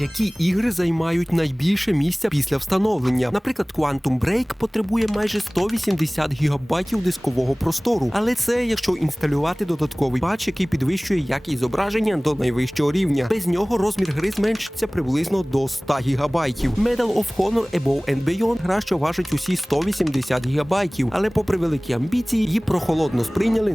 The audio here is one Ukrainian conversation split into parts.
які ігри займають найбільше місця після встановлення. Наприклад, Quantum Break потребує майже 180 гігабайтів дискового простору, але це якщо інсталювати додатковий патч, який підвищує якість зображення до найвищого рівня. Без нього розмір гри зменшиться приблизно до 100 гігабайтів. Medal of Honor Above and Beyond гра, що важить усі 180 гігабайтів, але попри великі амбіції, її прохолодно сприйняли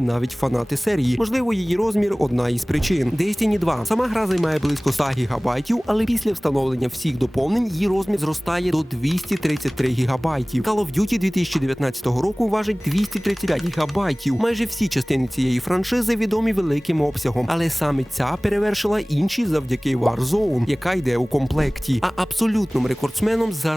навіть фанати серії. Можливо, її розмір одна із причин. Destiny 2. Сама гра займає близько 100 гігабайтів, але після встановлення всіх доповнень її розмір зростає до 233 гігабайтів. Call of Duty 2019 року важить 235 гігабайтів. Майже всі частини цієї франшизи відомі великим обсягом, але саме ця перевершила інші завдяки Warzone, яка йде у комплекті. А абсолютним рекордсменом за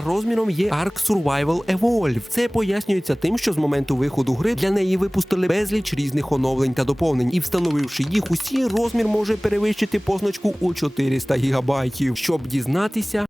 розміром є Ark Survival Evolve. Це пояснюється тим, що з моменту виходу гри для неї випустили безліч різних оновлень та доповнень, і встановивши їх усі, розмір може перевищити позначку у 400 гігабайтів. Щоб дізнатися,